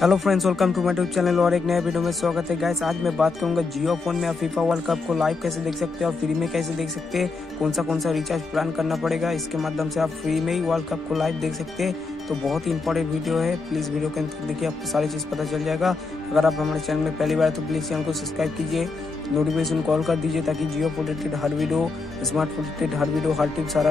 Hello friends welcome to my YouTube channel और एक नए वीडियो में स्वागत है। गाइस आज मैं बात करूँगा जियो फ़ोन में आप फीफा वर्ल्ड कप को लाइव कैसे देख सकते हैं और फ्री में कैसे देख सकते हैं। कौन सा कौन सा रिचार्ज प्लान करना पड़ेगा, इसके माध्यम से आप फ्री में ही वर्ल्ड कप को लाइव देख सकते हैं। तो बहुत ही इंपॉर्टेंट वीडियो है। प्लीज़ वीडियो के अंत देखिए, आपको सारी चीज़ पता चल जाएगा। अगर आप हमारे चैनल में पहली बार तो प्लीज़ चैनल को सब्सक्राइब कीजिए। नोटिफिकेशन कॉल कर दीजिए ताकि जियो प्रोटेक्टेड हर वीडियो स्मार्ट प्रोटेक्टेड हर वीडियो हर टिप सारा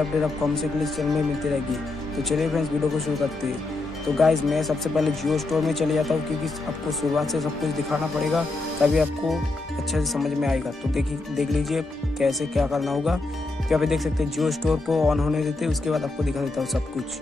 अपडेट आपको हमसे प्लीज़ चैनल में मिलती रहेगी। तो चलिए फ्रेंड्स वीडियो को शुरू करते हैं। तो गाइज़ मैं सबसे पहले जियो स्टोर में चले जाता हूँ क्योंकि आपको शुरुआत से सब कुछ दिखाना पड़ेगा, तभी आपको अच्छे से समझ में आएगा। तो देखिए देख लीजिए कैसे क्या करना होगा। तो यहाँ पे देख सकते हैं जियो स्टोर को ऑन होने देते उसके बाद आपको दिखा देता हूँ सब कुछ।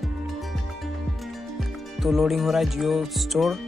तो लोडिंग हो रहा है जियो स्टोर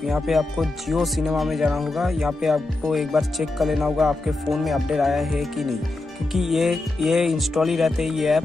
तो यहाँ पे आपको जियो सिनेमा में जाना होगा। यहाँ पे आपको एक बार चेक कर लेना होगा आपके फ़ोन में अपडेट आया है कि नहीं। क्योंकि ये ये इंस्टॉल ही रहते हैं ये ऐप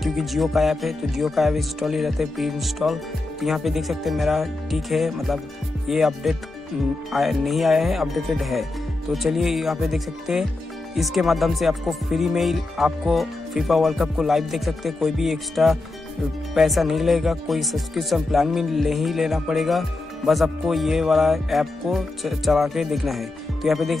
क्योंकि जियो का ऐप है तो जियो का ऐप इंस्टॉल ही रहते हैं प्री इंस्टॉल यहाँ पे देख सकते हैं मेरा ठीक है मतलब ये अपडेट नहीं आया है अपडेटेड है। तो चलिए यहाँ पे देख सकते हैं। इसके माध्यम से आपको फ्री में ही आपको फीफा वर्ल्ड कप को लाइव देख सकते हैं। कोई भी एक्स्ट्रा पैसा नहीं लगेगा, कोई सब्सक्रिप्शन प्लान भी नहीं लेना पड़ेगा। बस आपको ये वाला ऐप को चला के देखना है। तो यहाँ पे देख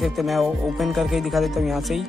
सकते हैं, मैं ओपन करके दिखा देता हूँ यहाँ से ही।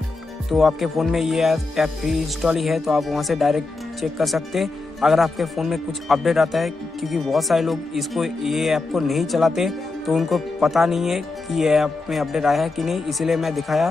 तो आपके फ़ोन में ये ऐप प्री इंस्टॉल ही है तो आप वहाँ से डायरेक्ट चेक कर सकते हैं। अगर आपके फ़ोन में कुछ अपडेट आता है, क्योंकि बहुत सारे लोग इसको, ये ऐप को नहीं चलाते तो उनको पता नहीं है कि ये ऐप में अपडेट आया है कि नहीं। इसीलिए मैं दिखाया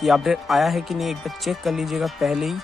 कि अपडेट आया है कि नहीं। एक बार चेक कर लीजिएगा पहले ही।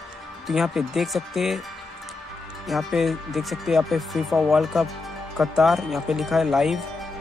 तो यहाँ पे देख सकते यहाँ पे देख सकते यहाँ पे फीफा वर्ल्ड कप कतार यहाँ पे लिखा है लाइव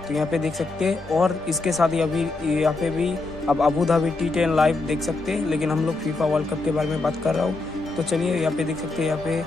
तो यहाँ पे देख सकते और इसके साथ ही अभी यहाँ पे भी अब Abu Dhabi T ten live देख सकते लेकिन हम लोग फीफा वर्ल्ड कप के बारे में बात कर रहा हूँ। तो चलिए, यहाँ पे देख सकते यहाँ पे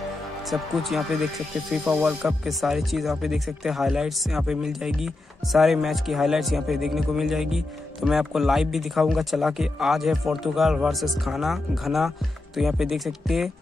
सब कुछ यहाँ पे देख सकते हैं। फीफा वर्ल्ड कप के सारी चीज़ यहाँ पे देख सकते हैं। हाईलाइट्स यहाँ पे मिल जाएगी। सारे मैच की हाईलाइट्स यहाँ पे देखने को मिल जाएगी। तो मैं आपको लाइव भी दिखाऊँगा। चला के आज है पोर्तुगाल वर्सेस खाना घना तो यहाँ पे देख सकते हैं।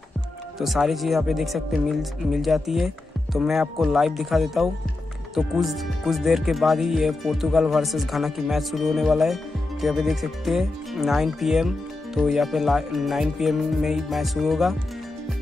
तो सारी चीज़ यहाँ पे देख सकते मिल मिल जाती है। तो मैं आपको लाइव दिखा देता हूँ। तो कुछ कुछ देर के बाद ही ये पोर्तुगाल वर्सेस घाना की मैच शुरू होने वाला है। तो यहाँ पे देख सकते हैं। नाइन पी तो यहाँ पे नाइन पी में ही मैच शुरू होगा।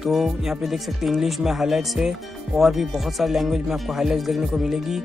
तो यहाँ पे देख सकते हैं इंग्लिश में हाईलाइट्स है और भी बहुत सारे लैंग्वेज में आपको हाईलाइट्स देखने को मिलेगी।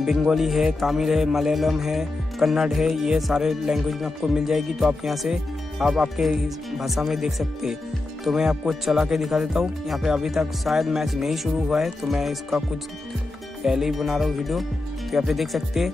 बंगाली है तमिल है मलयालम है कन्नड़ है, ये सारे लैंग्वेज में आपको मिल जाएगी। तो आप यहाँ से आप आपके भाषा में देख सकते हैं। तो मैं आपको चला के दिखा देता हूँ। यहाँ पे अभी तक शायद मैच नहीं शुरू हुआ है तो मैं इसका कुछ पहले ही बना रहा हूँ वीडियो तो यहाँ पे देख सकते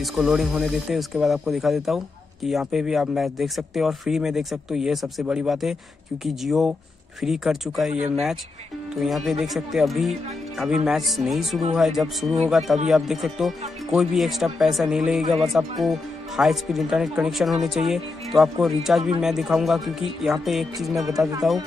इसको लोडिंग होने देते उसके बाद आपको दिखा देता हूँ। कि यहाँ पे भी आप मैच देख सकते हो और फ्री में देख सकते हो, ये सबसे बड़ी बात है, क्योंकि जियो फ्री कर चुका है ये मैच। तो यहाँ पे देख सकते हैं, अभी अभी मैच नहीं शुरू हुआ है। जब शुरू होगा तभी आप देख सकते हो, कोई भी एक्स्ट्रा पैसा नहीं लगेगा, बस आपको हाई स्पीड इंटरनेट कनेक्शन होने चाहिए। तो आपको रिचार्ज भी मैं दिखाऊँगा, क्योंकि यहाँ पे एक चीज़ मैं बता देता हूँ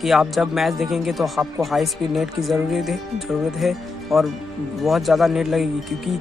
कि आप जब मैच देखेंगे तो आपको हाई स्पीड नेट की ज़रूरत है ज़रूरत है और बहुत ज़्यादा नेट लगेगी, क्योंकि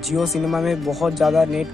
जियो सिनेमा में बहुत ज़्यादा नेट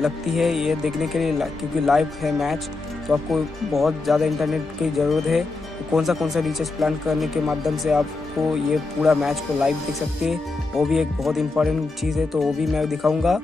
लगती है ये देखने के लिए क्योंकि लाइव है मैच तो आपको बहुत ज़्यादा इंटरनेट की ज़रूरत है। कौन सा कौन सा रिचार्ज प्लान करने के माध्यम से आपको ये पूरा मैच को लाइव देख सकते हैं, वो भी एक बहुत इंपॉर्टेंट चीज़ है तो वो भी मैं दिखाऊँगा।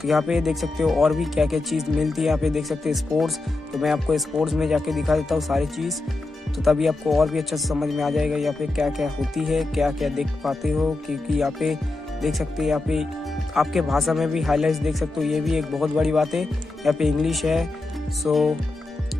तो यहाँ पे देख सकते हो और भी क्या क्या चीज़ मिलती है, यहाँ पे देख सकते हैं स्पोर्ट्स तो मैं आपको स्पोर्ट्स में जाके दिखा देता हूँ सारी चीज़। तो तभी आपको और भी अच्छा समझ में आ जाएगा यहाँ पे क्या क्या होती है क्या क्या देख पाते हो, क्योंकि यहाँ पे देख सकते हैं, यहाँ पे आपके भाषा में भी हाईलाइट्स देख सकते हो, ये भी एक बहुत बड़ी बात है। यहाँ पे इंग्लिश है सो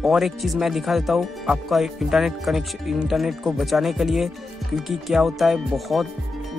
और एक चीज़ मैं दिखा देता हूँ आपका इंटरनेट कनेक्शन इंटरनेट को बचाने के लिए, क्योंकि क्या होता है, बहुत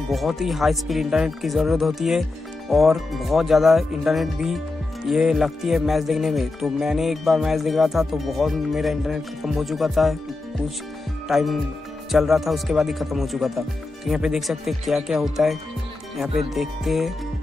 बहुत ही हाई स्पीड इंटरनेट की ज़रूरत होती है और बहुत ज़्यादा इंटरनेट भी ये लगती है मैच देखने में। तो मैंने एक बार मैच देख रहा था तो बहुत मेरा इंटरनेट ख़त्म हो चुका था, कुछ टाइम चल रहा था, उसके बाद ही ख़त्म हो चुका था। तो यहाँ पे देख सकते क्या क्या होता है। यहाँ पे देखते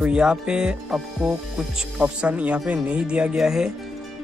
तो यहाँ पे आपको कुछ ऑप्शन यहाँ पे नहीं दिया गया है।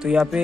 तो यहाँ पे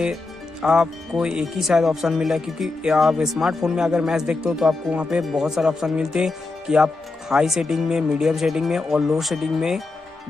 आपको एक ही शायद ऑप्शन मिला क्योंकि आप स्मार्टफ़ोन में अगर मैच देखते हो तो आपको वहाँ पे बहुत सारे ऑप्शन मिलते हैं कि आप हाई सेटिंग में मीडियम सेटिंग में और लो सेटिंग में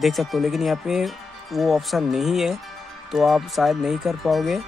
देख सकते हो। लेकिन यहाँ पे वो ऑप्शन नहीं है तो आप शायद नहीं कर पाओगे।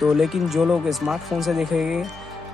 तो लेकिन जो लोग स्मार्टफ़ोन से देखेंगे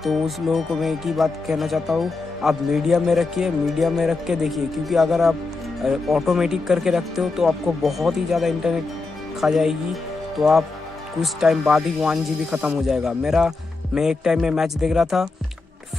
तो उस लोगों को मैं एक ही बात कहना चाहता हूँ, आप मीडिया में रखिए मीडिया में रख के देखिए। क्योंकि अगर आप ऑटोमेटिक करके रखते हो तो आपको बहुत ही ज़्यादा इंटरनेट खा जाएगी। तो आप कुछ टाइम बाद ही वन जी ख़त्म हो जाएगा। मेरा, मैं एक टाइम में मैच देख रहा था,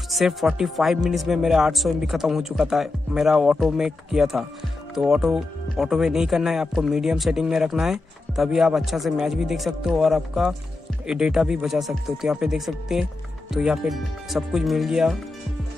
सिर्फ़ फोर्टी फाइव मिनट्स में मेरा आठ सौ एम ख़त्म हो चुका था। मेरा ऑटो में किया था। तो ऑटो ऑटो में नहीं करना है, आपको मीडियम सेटिंग में रखना है। तभी आप अच्छा से मैच भी देख सकते हो और आपका डेटा भी बचा सकते हो। तो यहाँ पे देख सकते तो यहाँ पे सब कुछ मिल गया।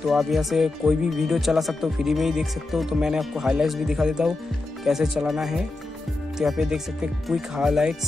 तो आप यहाँ से कोई भी वीडियो चला सकते हो, फ्री में ही देख सकते हो। तो मैंने आपको हाईलाइट्स भी दिखा देता हूँ, कैसे चलाना है। तो यहाँ पे देख सकते हैं quick highlights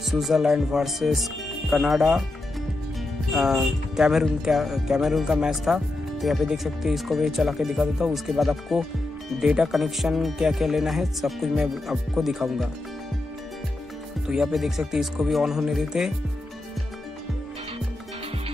Switzerland versus Canada Cameroon Cameroon का मैच था। तो यहाँ पे देख सकते हैं, इसको भी चला के दिखा देता हूँ। उसके बाद आपको डेटा कनेक्शन क्या क्या लेना है, सब कुछ मैं आपको दिखाऊँगा। तो यहाँ पे देख सकते हैं, इसको भी ऑन होने देते।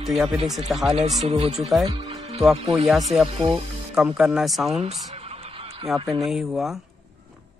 तो यहाँ पे देख सकते हैं हाईलाइट शुरू हो चुका है। तो आपको यहाँ से आपको कम करना है साउंड्स यहाँ पे नहीं हुआ।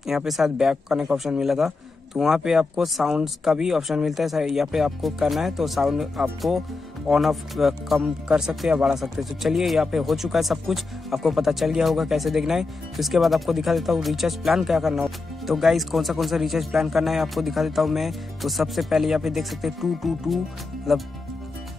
यहाँ पे शायद बैक करने का ऑप्शन मिला था। तो वहाँ पे आपको साउंड्स का भी ऑप्शन मिलता है। यहाँ पे आपको करना है तो साउंड आपको ऑन ऑफ़ कम कर सकते हैं या बढ़ा सकते हैं। तो चलिए यहाँ पे हो चुका है सब कुछ। आपको पता चल गया होगा कैसे देखना है। तो इसके बाद आपको दिखा देता हूँ रिचार्ज प्लान क्या करना हो। तो गाइस कौन सा कौन सा रिचार्ज प्लान करना है आपको दिखा देता हूँ मैं। तो सबसे पहले यहाँ पे देख सकते हैं टू टू टू मतलब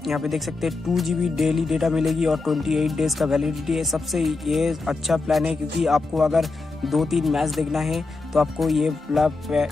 यहाँ पे देख सकते हैं टू जी डेली डेटा मिलेगी और ट्वेंटी एट डेज़ का वैलिडिटी है। सबसे ये अच्छा प्लान है क्योंकि आपको अगर दो तीन मैच देखना है तो आपको ये वाला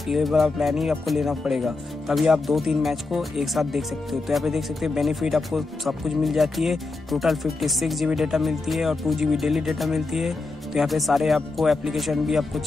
ये वाला प्लान ही आपको लेना पड़ेगा। तभी आप दो तीन मैच को एक साथ देख सकते हो। तो यहाँ पे देख सकते हैं बेनिफिट आपको सब कुछ मिल जाती है। Total fifty six G data मिलती है और टू जी डेली डेटा मिलती है। तो यहाँ पे सारे आपको एप्लीकेशन भी आपको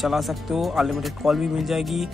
चला सकते हो। अनलिमिटेड कॉल भी मिल जाएगी।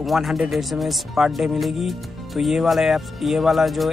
One hundred S M S per day मिलेगी। तो ये वाला ऐप ये वाला जो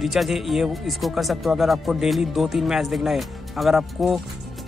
रिचार्ज है, ये इसको कर सकते हो। अगर आपको डेली दो तीन मैच देखना है, अगर आपको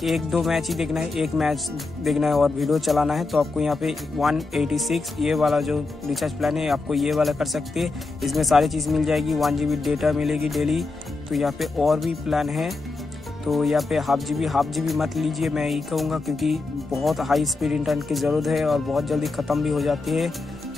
एक दो मैच ही देखना है, एक मैच देखना है और वीडियो चलाना है तो आपको यहाँ पे 186 ये वाला जो रिचार्ज प्लान है, आपको ये वाला कर सकते हैं। इसमें सारी चीज़ मिल जाएगी, वन जी डेटा मिलेगी डेली। तो यहाँ पे और भी प्लान है। तो यहाँ पे half G B half G B मत लीजिए, मैं यही कहूँगा, क्योंकि बहुत हाई स्पीड इंटरनेट की ज़रूरत है और बहुत जल्दी ख़त्म भी हो जाती है।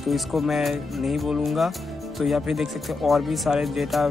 तो इसको मैं नहीं बोलूँगा। तो यहाँ पे देख सकते हैं और भी सारे डेटा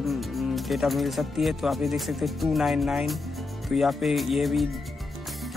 डेटा मिल सकती है। तो आप ये देख सकते हैं टू नाइन नाइन तो यहाँ पे ये भी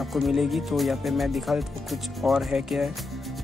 आपको मिलेगी। तो यहाँ पे मैं दिखा देता हूँ कुछ और है क्या है।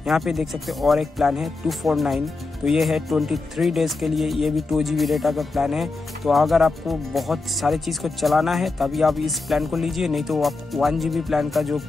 यहाँ पे देख सकते हैं और एक प्लान है टू फोर नाइन तो ये है ट्वेंटी थ्री डेज़ के लिए ये भी टू जी बी डेटा का प्लान है। तो अगर आपको बहुत सारी चीज़ को चलाना है तभी आप इस प्लान को लीजिए। नहीं तो आप वन जी बी प्लान का जो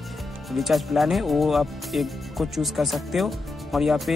रिचार्ज प्लान है वो आप एक को चूज़ कर सकते हो। और यहाँ पे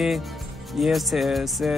ये से, से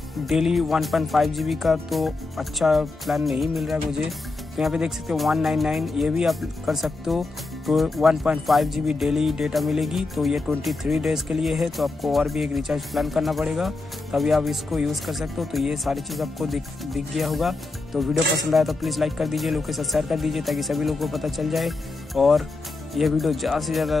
डेली 1.5 जीबी का तो अच्छा प्लान नहीं मिल रहा है मुझे। तो यहाँ पे देख सकते हो 199 ये भी आप कर सकते हो। तो 1.5 जीबी डेली डेटा मिलेगी तो ये 23 डेज़ के लिए है तो आपको और भी एक रिचार्ज प्लान करना पड़ेगा। तभी आप इसको यूज़ कर सकते हो तो ये सारी चीज़ आपको दिख दिख गया होगा। तो वीडियो पसंद आया तो प्लीज़ लाइक कर दीजिए, लोगों के साथ शेयर कर दीजिए, ताकि सभी लोगों को पता चल जाए। और ये वीडियो ज़्यादा से ज़्यादा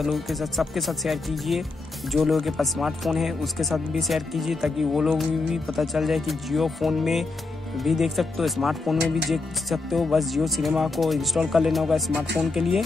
लोगों के साथ सबके साथ शेयर कीजिए। जो लोगों के पास स्मार्टफ़ोन है, उसके साथ भी शेयर कीजिए, ताकि वो लोग भी पता चल जाए कि जियो फ़ोन में भी देख सकते हो स्मार्टफ़ोन में भी देख सकते हो। बस जियो सिनेमा को इंस्टॉल कर लेना होगा स्मार्टफ़ोन के लिए।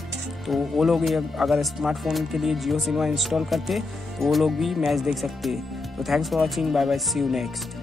तो वो लोग अगर स्मार्टफ़ोन के लिए जियो सिनेमा इंस्टॉल करते तो वो लोग भी मैच देख सकते। तो thanks for watching bye bye see you next